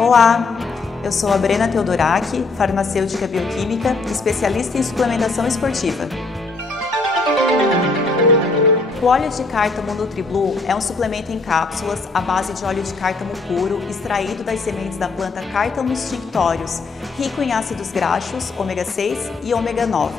Olá, eu sou a Brena Teodorak, farmacêutica bioquímica, especialista em suplementação esportiva. O óleo de cártamo NutriBlue é um suplemento em cápsulas à base de óleo de cártamo puro extraído das sementes da planta Cártamus tinctorius, rico em ácidos graxos, ômega 6 e ômega 9.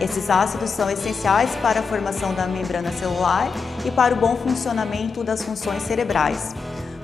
Esses ácidos são essenciais para a formação da membrana celular e para o bom funcionamento das funções cerebrais.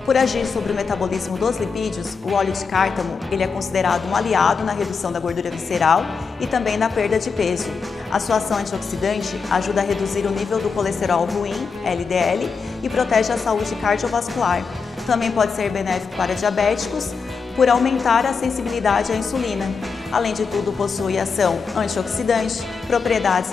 Por agir sobre o metabolismo dos lipídios, o óleo de cártamo ele é considerado um aliado na redução da gordura visceral e também na perda de peso. A sua ação antioxidante ajuda a reduzir o nível do colesterol ruim, LDL, e protege a saúde cardiovascular. Também pode ser benéfico para diabéticos por aumentar a sensibilidade à insulina. Além de tudo, possui ação antioxidante, propriedades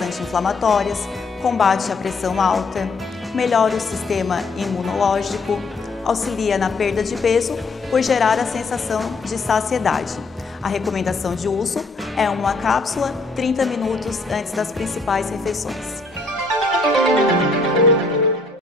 anti-inflamatórias, combate à pressão alta, melhora o sistema imunológico, auxilia na perda de peso por gerar a sensação de saciedade. A recomendação de uso é uma cápsula 30 minutos antes das principais refeições.